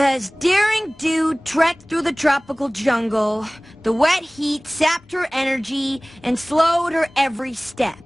As Daring Do trekked through the tropical jungle, the wet heat sapped her energy and slowed her every step.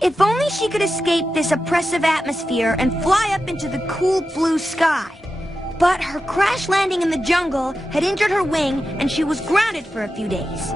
If only she could escape this oppressive atmosphere and fly up into the cool blue sky. But her crash landing in the jungle had injured her wing and she was grounded for a few days.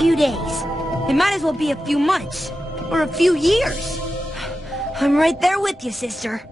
Few days. It might as well be a few months. Or a few years. I'm right there with you, sister.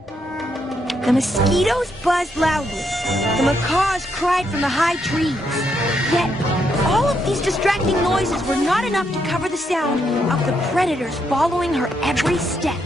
The mosquitoes buzzed loudly. The macaws cried from the high trees. Yet, all of these distracting noises were not enough to cover the sound of the predators following her every step.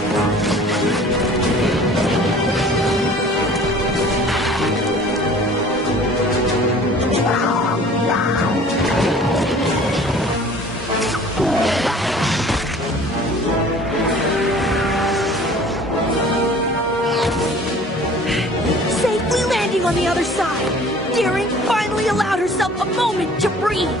Landing on the other side, Daring finally allowed herself a moment to breathe.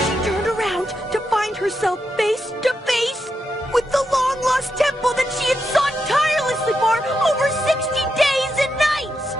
She turned around to find herself face to face with the long-lost temple that she had sought tirelessly for over 60 days and nights.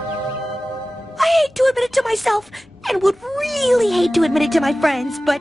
I hate to admit it to myself, and would really hate to admit it to my friends, but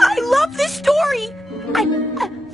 I love this story. I, I, I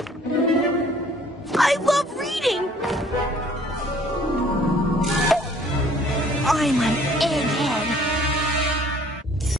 I'm an egghead.